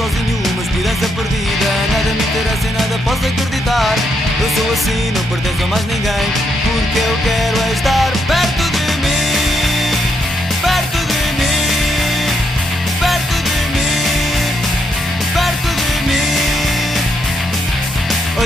sozinho uma esperança perdida. Nada me interessa e nada posso acreditar. Eu sou assim, não pertenço a mais ninguém Porque eu quero é estar perto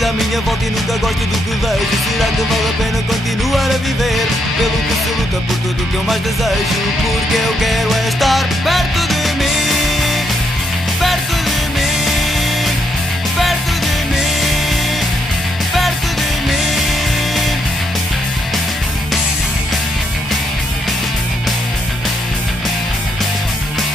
Olha a minha volta e nunca gosto do que vejo. Será que vale a pena continuar a viver? Pelo que se luta por tudo que eu mais desejo. Porque eu quero é estar perto de